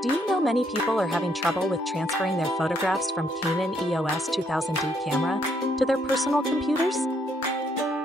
Do you know many people are having trouble with transferring their photographs from Canon EOS 2000D camera to their personal computers?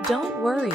Don't worry.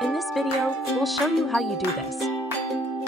In this video, we'll show you how you do this.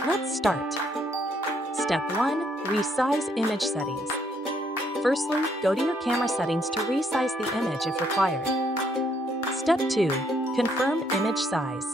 Let's start. Step 1. Resize image settings. Firstly, go to your camera settings to resize the image if required. Step 2. Confirm image size.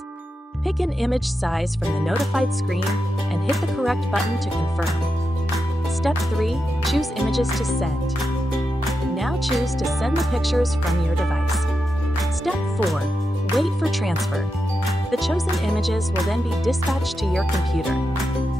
Pick an image size from the notified screen and hit the correct button to confirm. Step 3. Choose images to send. Now choose to send the pictures from your device. Step 4. Wait for transfer. The chosen images will then be dispatched to your computer.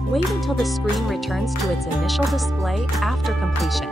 Wait until the screen returns to its initial display after completion.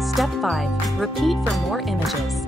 Step 5. Repeat for more images.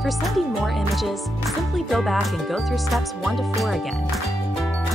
For sending more images, simply go back and go through steps 1 to 4 again.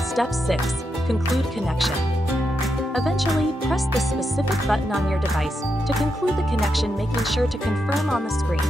Step 6. Conclude connection. Eventually, press the specific button on your device to conclude the connection making sure to confirm on the screen.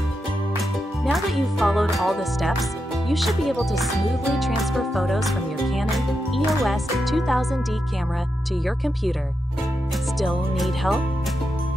Now that you've followed all the steps, you should be able to smoothly transfer photos from your Canon EOS 2000D camera to your computer. Still need help?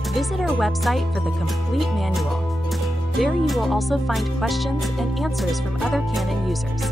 Visit our website for the complete manual. There you will also find questions and answers from other Canon users.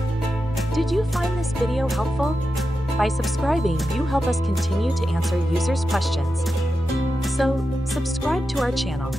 Did you find this video helpful? By subscribing, you help us continue to answer users' questions. So, subscribe to our channel.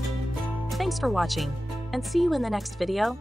Thanks for watching, and see you in the next video.